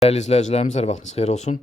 Dəyərli izləyicilərimiz, hər vaxtınız xeyir olsun.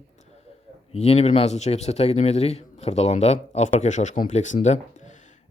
Yeni bir mənzil çəkib sizə təqdim edirik. Xırdalanda, Avpark yaşayış kompleksində.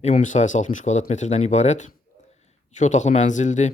Ümumi sahəsi 60 kvadrat metrdən ibarət. 2 otaqlı mənzildir.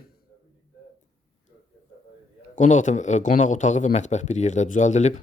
Qonaq, ota- qonaq otağı və mətbəx bir yerdə düzəldilib.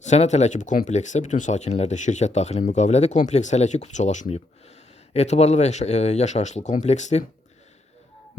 Sənət hələ ki bu kompleksdə bütün sakinlərdə şirkət daxili müqavilədə kompleks hələ ki kupçalaşmayıb. Etibarlı və e, yaşayışlı kompleksdir.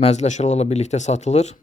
Mənzil əşyalarla birlikdə satılır.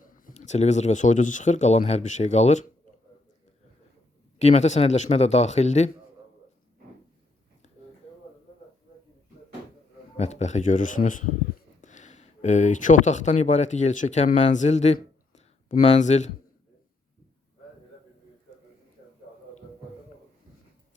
Televizor və soyuducu çıxır, qalan hər bir şey qalır. Qiymətə sənədləşmə də daxildir. Mətbəxi görürsünüz. 2 otaqdan ibarət yelçəkən mənzildir. Bu mənzil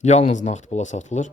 yalnız nağd pula satılır.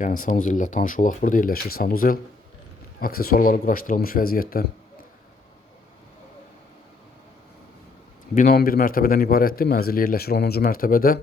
Yəni sanuzel ilə tanış olaq. Burada yerləşir sanuzel. Aksesuarları quraşdırılmış vəziyyətdə. Bina 11 mərtəbədən ibarətdir. Mənzil yerləşir 10-cu mərtəbədə.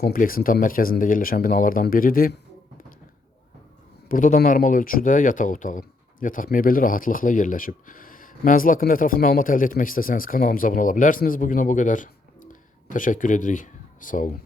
Kompleksin tam mərkəzində yerləşən binalardan biridir. Burada da normal ölçüdə yataq otağı, yataq mebeli rahatlıqla yerləşib. Mənzil haqqında ətraflı məlumat əldə etmək istəsəniz kanalımıza abunə ola bilərsiniz. Bu günə bu qədər. Təşəkkür edirik. Sağ olun.